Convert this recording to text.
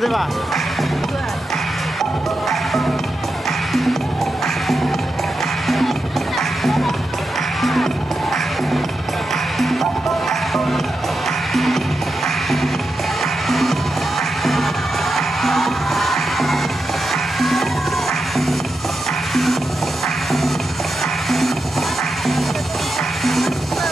对吧？对。